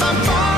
if I'm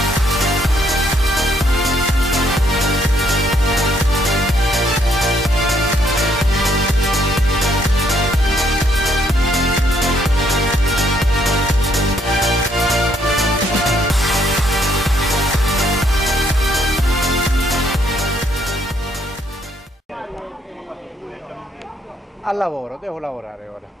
lavoro, devo lavorare ora.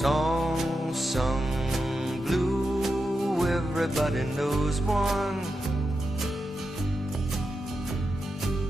song sung blue. Everybody knows one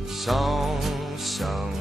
song sung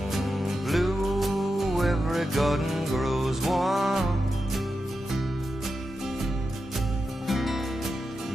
blue. Every garden grows one.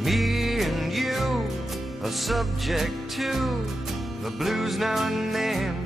Me and you are subject to the blues now and then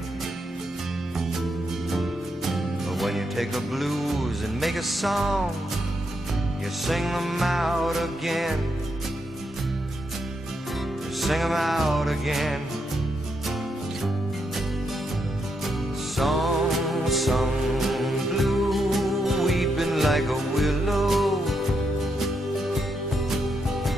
when you take the blues and make a song, you sing them out again. You sing them out again. Song sung blue, weeping like a willow.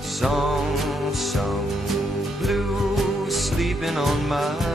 Song sung blue, sleeping on my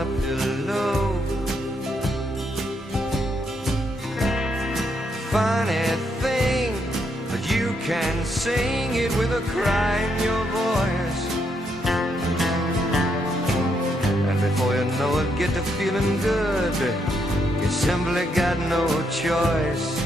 can sing it with a cry in your voice. And before you know it, get to feeling good. You simply got no choice.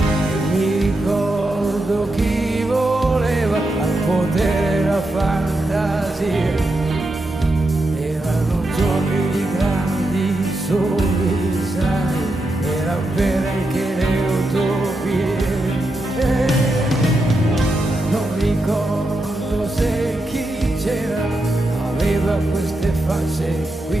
Facce qui.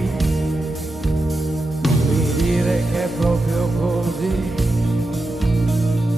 Non mi dire che è proprio così.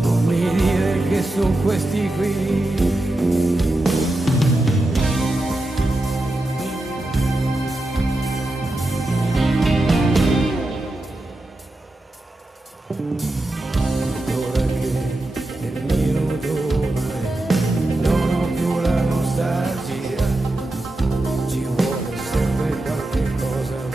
Non mi dire che sono questi qui.